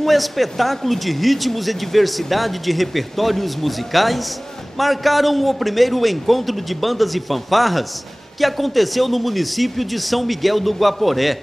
um espetáculo de ritmos e diversidade de repertórios musicais marcaram o primeiro encontro de bandas e fanfarras que aconteceu no município de São Miguel do Guaporé.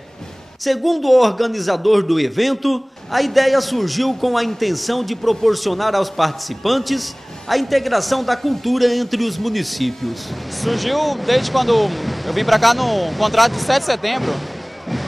Segundo o organizador do evento, a ideia surgiu com a intenção de proporcionar aos participantes a integração da cultura entre os municípios. Surgiu desde quando eu vim para cá no contrato de 7 de setembro,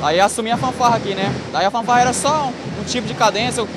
aí assumi a fanfarra aqui, né? Daí a fanfarra era só tipo de cadência, eu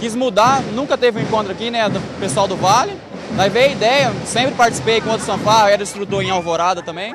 quis mudar, nunca teve um encontro aqui, né, do pessoal do Vale. Daí veio a ideia, sempre participei com outros fanfarra, era instrutor em Alvorada também.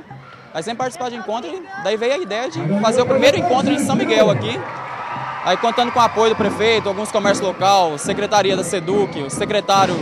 Aí sempre participar de encontro, daí veio a ideia de fazer o primeiro encontro em São Miguel aqui. Aí contando com o apoio do prefeito, alguns comércios local, secretaria da SEDUC, o secretário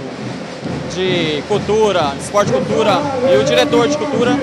de Cultura, Esporte e Cultura e o diretor de Cultura.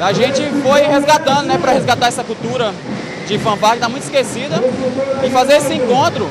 A gente foi resgatando, né, para resgatar essa cultura de fanfarra que está muito esquecida e fazer esse encontro,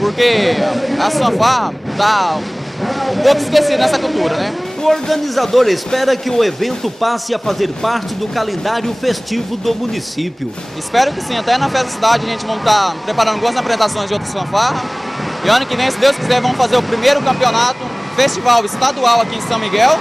porque a fanfarra está um pouco esquecida nessa cultura, né? O organizador espera que o evento passe a fazer parte do calendário festivo do município. Espero que sim, até na festa da cidade a gente vai estar tá preparando algumas apresentações de outras fanfarras. E ano que vem, se Deus quiser, vamos fazer o primeiro campeonato festival estadual aqui em São Miguel.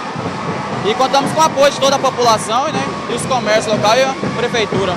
E contamos com o apoio de toda a população né, e os comércios locais e a prefeitura.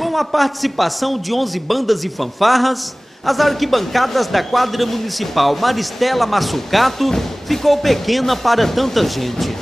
Com a participação de 11 bandas e fanfarras, as arquibancadas da quadra municipal Maristela Massucato ficou pequena para tanta gente.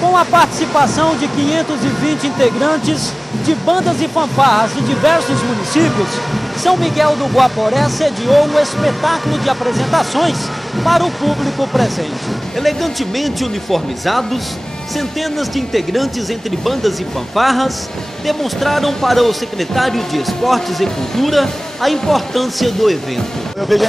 Com a participação de 520 integrantes de bandas e fanfarras de diversos municípios, São Miguel do Guaporé sediou um espetáculo de apresentações para o público presente. Elegantemente uniformizados, centenas de integrantes entre bandas e fanfarras demonstraram para o secretário de Esportes e Cultura a importância do evento. Eu vejo a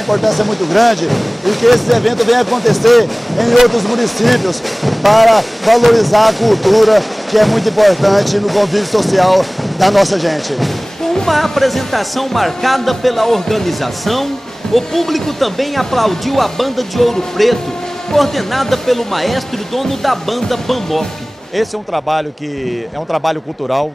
importância muito grande e que esse evento venha acontecer em outros municípios para valorizar a cultura, que é muito importante no convívio social da nossa gente. Com uma apresentação marcada pela organização, o público também aplaudiu a banda de Ouro Preto, coordenada pelo maestro e dono da banda Bambop. Esse é um trabalho que é um trabalho cultural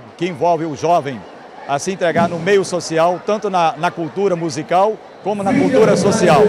que envolve o jovem a se entregar no meio social, tanto na, na cultura musical como na cultura social.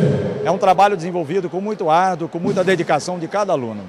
É um trabalho desenvolvido com muito árduo, com muita dedicação de cada aluno.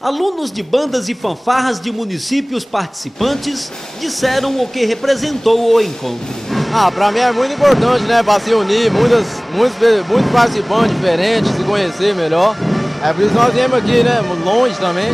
Alunos de bandas e fanfarras de municípios participantes disseram o que representou o encontro. Ah, para mim é muito importante, né, para se unir, muitas, muitos, muitos participantes diferentes, se conhecer melhor. É por isso nós viemos aqui, né? Longe também.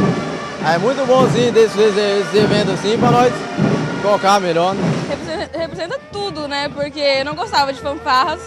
É muito bom sim desse, esse evento assim para nós tocar melhor. Né? Representa, representa, tudo, né? Porque eu não gostava de fanfarras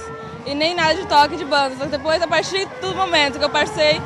e nem nada de toque de bandas. Mas depois, a partir do momento que eu passei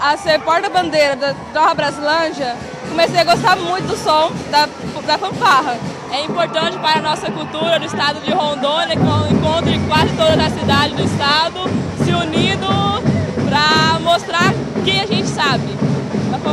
a ser porta-bandeira da Torra Brasilândia, comecei a gostar muito do som da, da fanfarra. É importante para a nossa cultura do estado de Rondônia, que encontro de quase toda a cidade do estado, se unindo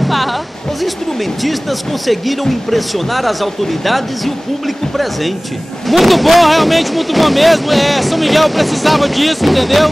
fanfarra. Os instrumentistas conseguiram impressionar as autoridades e o público presente. Muito bom, realmente muito bom mesmo. É, São Miguel precisava disso, entendeu?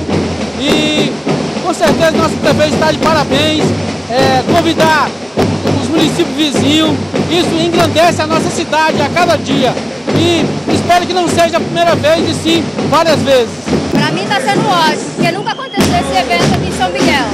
E com certeza nosso prefeito está de parabéns. É, convidar os municípios vizinhos, isso engrandece a nossa cidade a cada dia. E espero que não seja a primeira vez, e sim várias vezes. Para mim está sendo ótimo, porque nunca aconteceu esse evento aqui em São Miguel.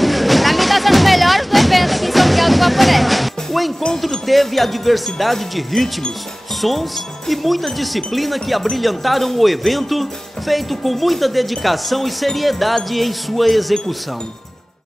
Teve a diversidade de ritmos, sons e muita disciplina que abrilhantaram o evento, feito com muita dedicação e seriedade em sua execução.